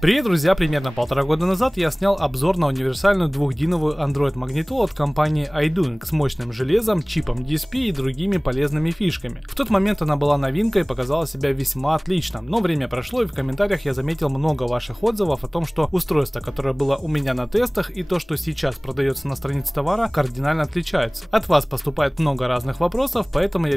Привет, друзья! Примерно полтора года назад я снял обзор на универсальную двухдиновую Android магнитолу от компании iDoing с мощным железом, чипом DSP и другими полезными фишками. В тот момент она была новинкой и показала себя весьма отлично, но время прошло и в комментариях я заметил много ваших отзывов о том, что устройство, которое было у меня на тестах и то, что сейчас продается на странице товара, кардинально отличаются. От вас поступает много разных вопросов, поэтому я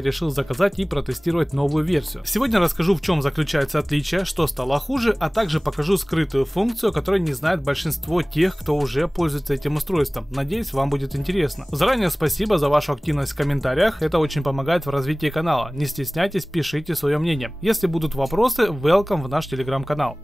решил заказать и протестировать новую версию. Сегодня расскажу в чем заключается отличие, что стало хуже, а также покажу скрытые скрытую функцию, которую не знает большинство тех, кто уже пользуется этим устройством. Надеюсь, вам будет интересно. Заранее спасибо за вашу активность в комментариях, это очень помогает в развитии канала. Не стесняйтесь, пишите свое мнение. Если будут вопросы, welcome в наш телеграм-канал.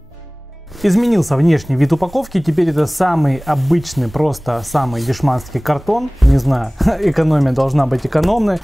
Изменился внешний вид упаковки, теперь это самый обычный, просто самый дешманский картон. Не знаю, экономия должна быть экономной.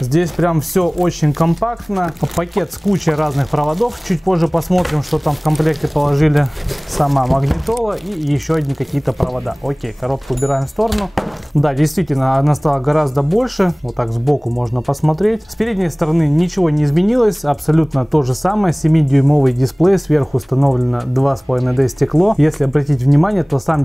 Здесь прям все очень компактно. Пакет с кучей разных проводов. Чуть позже посмотрим, что там в комплекте положили. Сама магнитола и еще одни какие-то провода. Окей, коробку убираем в сторону. Да, действительно, она стала гораздо больше. Вот так сбоку можно посмотреть. С передней стороны ничего не изменилось. Абсолютно то же самое. 7-дюймовый дисплей. Сверху установлено 2,5 ND стекло. Если обратить внимание, то сам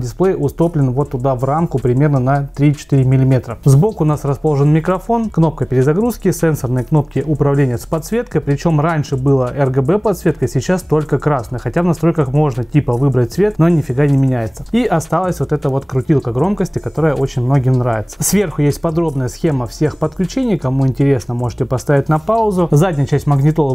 дисплей устоплен вот туда в рамку примерно на 3-4 мм. Сбоку у нас расположен микрофон, кнопка перезагрузки, сенсорные кнопки управления с подсветкой. Причем раньше была RGB подсветка, сейчас только красная. Хотя в настройках можно типа выбрать цвет, но нифига не меняется. И осталась вот эта вот крутилка громкости, которая очень многим нравится. Сверху есть подробная схема всех подключений. Кому интересно, можете поставить на паузу. Задняя часть магнитола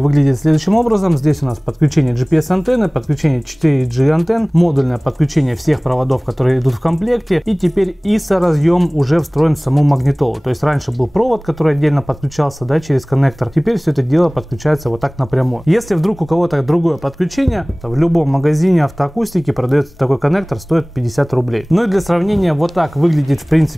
выглядит следующим образом. Здесь у нас подключение GPS антенны, подключение 4 4G антенн, модульное подключение всех проводов, которые идут в комплекте, и теперь ISA разъем уже встроен в саму магнитолу. То есть раньше был провод, который отдельно подключался да, через коннектор, теперь все это дело подключается вот так напрямую. Если вдруг у кого-то другое подключение, то в любом магазине автоакустики продается такой коннектор, стоит 50 рублей. Ну и для сравнения, вот так выглядит в принципе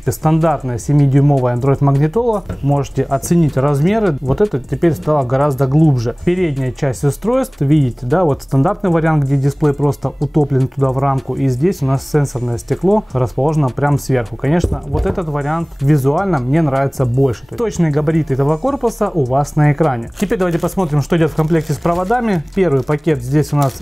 стандартная 7-дюймовая Android магнитола. Можете оценить размеры. Вот это теперь стало гораздо глубже. Передняя часть устройств, видите, да, вот стандартный вариант, где дисплей просто утоплен туда в рамку. И здесь у нас сенсорное стекло расположено прямо сверху. Конечно, вот этот вариант визуально мне нравится больше. Точные габариты этого корпуса у вас на экране. Теперь давайте посмотрим, что идет в комплекте с проводами. Первый пакет здесь у нас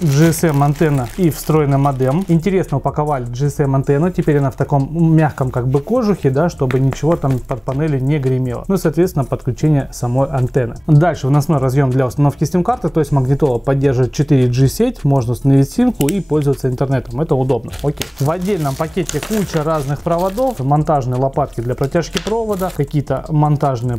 GSM антенна и встроенный модем. Интересно упаковали GSM антенну. Теперь она в таком мягком как бы кожухе, да, чтобы ничего там под панели не гремело. Ну и соответственно подключение самой антенны. Дальше выносной разъем для установки сим-карты, то есть магнитола поддерживает 4G сеть, можно установить сим картинку и пользоваться интернетом. Это удобно. Окей. В отдельном пакете куча разных проводов, монтажные лопатки для протяжки провода, какие-то монтажные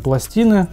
пластины,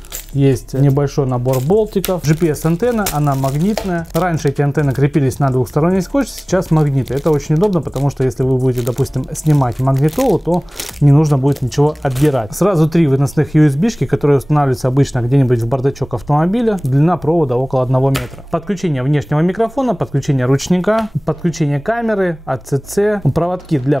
есть небольшой набор болтиков. GPS-антенна, она магнитная. Раньше эти антенны крепились на двухсторонний скотч, сейчас магниты. Это очень удобно, потому что если вы будете, допустим, снимать магнитолу, то не нужно будет ничего отбирать. Сразу три выносных USB-шки, которые устанавливаются обычно где-нибудь в бардачок автомобиля. Длина провода около 1 метра. Подключение внешнего микрофона, подключение ручника, подключение камеры, ACC, проводки для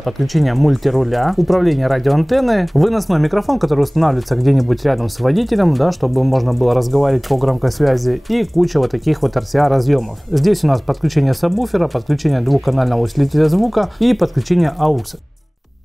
подключения мультируля, управление радиоантенной, выносной микрофон, который устанавливается где-нибудь рядом с водителем, да, чтобы чтобы можно было разговаривать по громкой связи и куча вот таких вот RCA разъемов. Здесь у нас подключение сабвуфера, подключение двухканального усилителя звука и подключение AUX.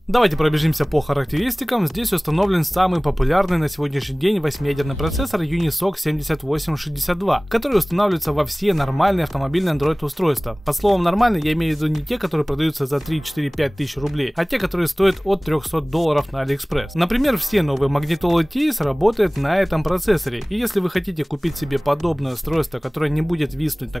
Давайте пробежимся по характеристикам. Здесь установлен самый популярный на сегодняшний день 8-ядерный процессор Unisoc 7862, который устанавливается во все нормальные автомобильные Android устройства. Под словом нормальный я имею в виду не те, которые продаются за 3, 4, 5 тысяч рублей, а те, которые стоят от 300 долларов на AliExpress. Например, все новые магнитолы TIS работают на этом процессоре, и если вы хотите купить себе подобное устройство, которое не будет виснуть на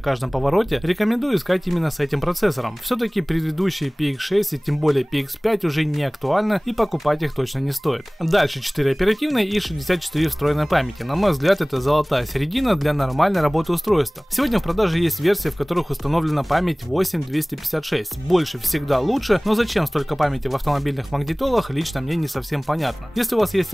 каждом повороте, рекомендую искать именно с этим процессором. Все-таки предыдущие PX6 и тем более PX5 уже не не актуально и покупать их точно не стоит. Дальше 4 оперативной и 64 встроенной памяти. На мой взгляд это золотая середина для нормальной работы устройства. Сегодня в продаже есть версии, в которых установлена память 8256. Больше всегда лучше, но зачем столько памяти в автомобильных магнитолах, лично мне не совсем понятно. Если у вас есть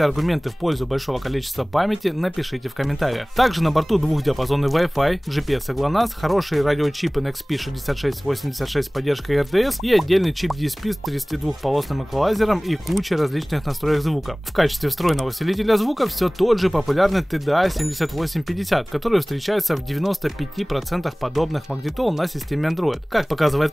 аргументы в пользу большого количества памяти, напишите в комментариях. Также на борту двухдиапазонный Wi-Fi, GPS и GLONASS, хороший радиочип NXP 6686 с поддержкой RDS и отдельный чип DSP с 32-полосным эквалайзером и кучей различных настроек звука. В качестве встроенного усилителя звука все тот же популярный TDA 7850, который встречается в 95% подобных магнитол на системе Android. Как показывает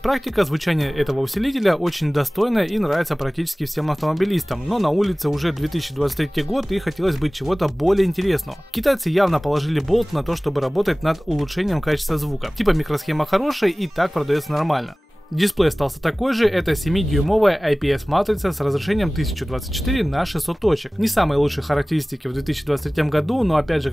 практика, звучание этого усилителя очень достойное и нравится практически всем автомобилистам, но на улице уже 2023 год и хотелось бы чего-то более интересного. Китайцы явно положили болт на то, чтобы работать над улучшением качества звука. Типа микросхема хорошая и так продается нормально. Дисплей остался такой же, это 7-дюймовая IPS матрица с разрешением 1024 на 600 точек. Не самые лучшие характеристики в 2023 году, но опять же,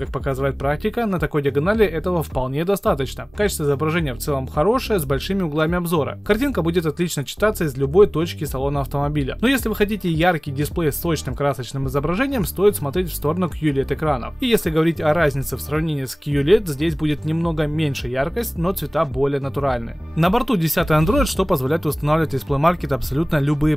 как показывает практика, на такой диагонали этого вполне достаточно. Качество изображения в целом хорошее, с большими углами обзора. Картинка будет отлично читаться из любой точки салона автомобиля. Но если вы хотите яркий дисплей с сочным красочным изображением, стоит смотреть в сторону QLED экранов. И если говорить о разнице в сравнении с QLED, здесь будет немного меньше яркость, но цвета более натуральные. На борту 10 Android что позволяет устанавливать из Play Market абсолютно любые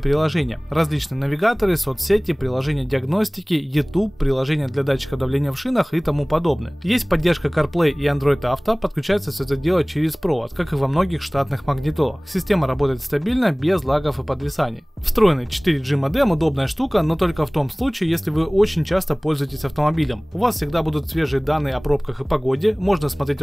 приложения. Различные навигаторы, соцсети, приложения диагностики, YouTube, приложения для датчика давления в шинах и тому подобное. Есть поддержка CarPlay и Android Auto, подключается все это дело через провод, как и во многих штатных магнитолах. Система работает стабильно, без лагов и подвисаний. Встроенный 4G модем удобная штука, но только в том случае, если вы очень часто пользуетесь автомобилем. У вас всегда будут свежие данные о пробках и погоде, можно смотреть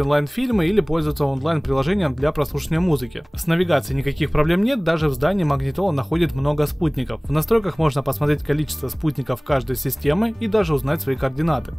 онлайн-фильмы или пользоваться онлайн-приложением для прослушивания музыки. С навигацией никаких проблем нет, даже в здании магнитола находит много спутников. В настройках можно посмотреть количество спутников каждой системы и даже узнать свои координаты.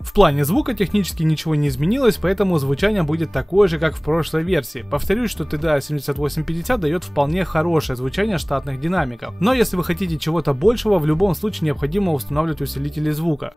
В плане звука технически ничего не изменилось, поэтому звучание будет такое же, как в прошлой версии. Повторюсь, что TDA 7850 дает вполне хорошее звучание штатных динамиков. Но если вы хотите чего-то большего, в любом случае необходимо устанавливать усилители звука.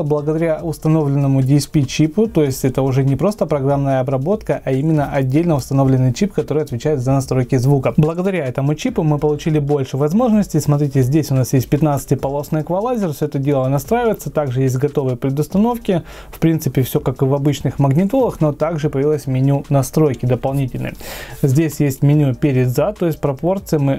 Благодаря установленному DSP чипу, то есть это уже не просто программная обработка, а именно отдельно установленный чип, который отвечает за настройки звука. Благодаря этому чипу мы получили больше возможностей. Смотрите, здесь у нас есть 15-полосный эквалайзер, все это дело настраивается. Также есть готовые предустановки. В принципе, все как и в обычных магнитолах, но также появилось меню настройки дополнительные. Здесь есть меню перед-зад, то есть пропорции мы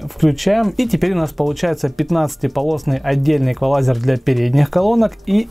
включаем. И теперь у нас получается 15-полосный отдельный эквалайзер для передних колонок и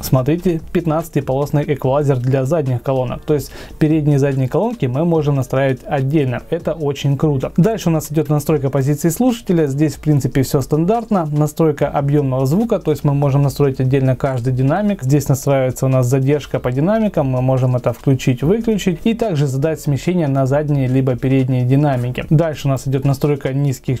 Смотрите, 15-полосный эквалайзер для задних колонок. То есть передние и задние колонки мы можем настраивать отдельно. Это очень круто. Дальше у нас идет настройка позиции слушателя. Здесь в принципе все стандартно. Настройка объемного звука. То есть мы можем настроить отдельно каждый динамик. Здесь настраивается у нас задержка по динамикам. Мы можем это включить, выключить. И также задать смещение на задние либо передние динамики. Дальше у нас идет настройка низких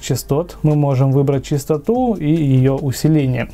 частот. Мы можем выбрать частоту и ее усиление.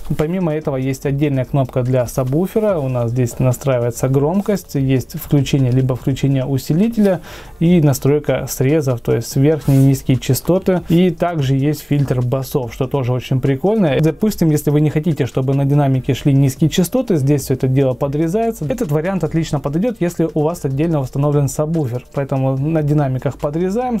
Помимо этого есть отдельная кнопка для сабвуфера. У нас здесь настраивается громкость, есть включение либо включение усилителя и настройка срезов, то есть верхние низкие частоты. И также есть фильтр басов, что тоже очень прикольно. Допустим, если вы не хотите, чтобы на динамике шли низкие частоты, здесь все это дело подрезается. Этот вариант отлично подойдет, если у вас отдельно установлен сабвуфер. Поэтому на динамиках подрезаем,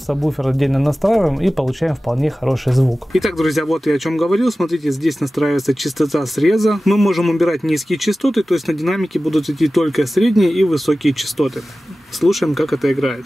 сабвуфер отдельно настраиваем и получаем вполне хороший звук. Итак, друзья, вот я о чем говорил. Смотрите, здесь настраивается частота среза. Мы можем убирать низкие высокие частоты, то есть на динамике будут идти только средние и высокие частоты. Слушаем, как это играет.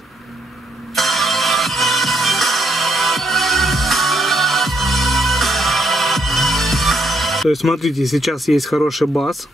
То есть смотрите, сейчас есть хороший бас.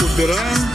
Убираем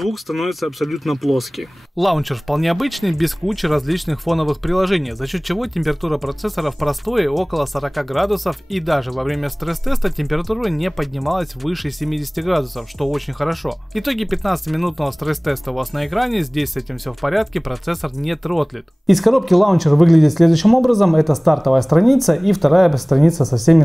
звук становится абсолютно плоский. Лаунчер вполне обычный, без кучи различных фоновых приложений, за счет чего температура процессора в простое около 40 градусов и даже во время стресс-теста температура не поднималась выше 70 градусов, что очень хорошо. Итоги 15-минутного стресс-теста у вас на экране, здесь с этим все в порядке, процессор не тротлит. Из коробки лаунчер выглядит следующим образом, это стартовая страница и вторая страница со всеми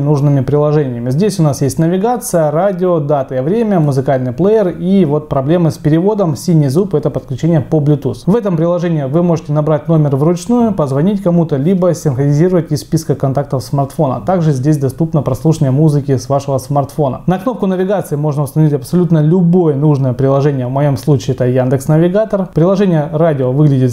нужными приложениями. Здесь у нас есть навигация, радио, дата и время, музыкальный плеер и вот проблемы с переводом синий зуб это подключение по Bluetooth. В этом приложении вы можете набрать номер вручную, позвонить кому-то, либо синхронизировать из списка контактов смартфона. Также здесь доступно прослушивание музыки с вашего смартфона. На кнопку навигации можно установить абсолютно любое нужное приложение. В моем случае это Яндекс Навигатор. Приложение радио выглядит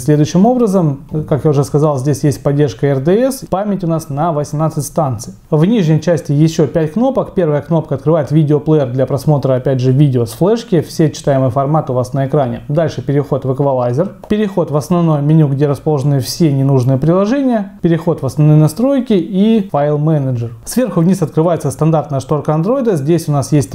следующим образом. Как я уже сказал, здесь есть поддержка RDS. Память у нас на 18 станций. В нижней части еще 5 кнопок. Первая кнопка открывает видеоплеер для просмотра опять же видео с флешки. Все читаемые форматы формат у вас на экране. Дальше переход в эквалайзер, переход в основное меню, где расположены все ненужные приложения, переход в основные настройки и файл менеджер. Сверху вниз открывается стандартная шторка Android. Здесь у нас есть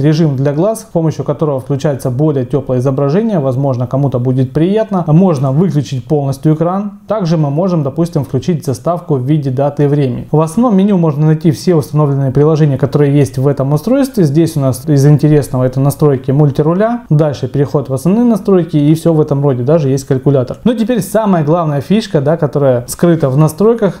режим для глаз, с помощью которого включается более теплое изображение. Возможно, кому-то будет приятно. Можно выключить полностью экран. Также мы можем, допустим, включить заставку в виде даты и времени. В основном меню можно найти все установленные приложения, которые есть в этом устройстве. Здесь у нас из интересного это настройки мультируля. Дальше переход в основные настройки и все в этом роде. Даже есть калькулятор. Ну теперь самая главная фишка, да, которая скрыта в настройках.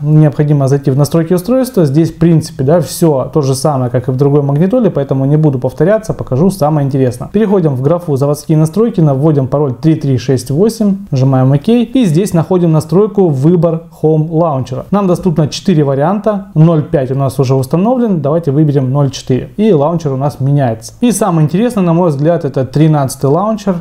Необходимо зайти в настройки устройства. Здесь в принципе да, все то же самое, как и в другой магнитоле, поэтому не буду повторяться, покажу самое интересное. Переходим в графу заводские настройки, наводим пароль 3368, нажимаем ОК и здесь находим настройку выбор Home Launcher. Нам доступно 4 варианта, 0.5 у нас уже установлен, давайте выберем 0.4 и лаунчер у нас меняется. И самое интересное, на мой взгляд, это 13 лаунчер,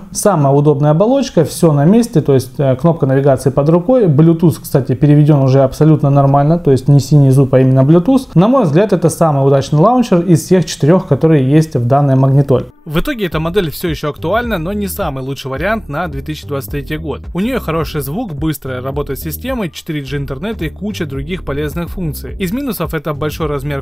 самая удобная оболочка, все на месте, то есть э, кнопка навигации под рукой, Bluetooth, кстати, переведен уже абсолютно нормально, то есть не синий зуб, а именно Bluetooth. На мой взгляд, это самый удачный лаунчер из всех четырех, которые есть в данной магнитоле. В итоге эта модель все еще актуальна, но не самый лучший вариант на 2023 год. У нее хороший звук, быстрая работа системы, 4G интернет и куча других полезных функций. Из минусов это большой размер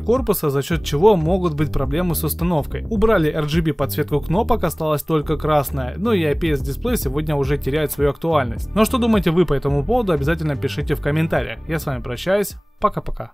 корпуса, за счет чего могут быть проблемы с установкой. Убрали RGB подсветку кнопок, осталась только красная, ну и IPS дисплей сегодня уже теряет свою актуальность. Но что думаете вы по этому поводу, обязательно пишите в комментариях. Я с вами прощаюсь, пока-пока.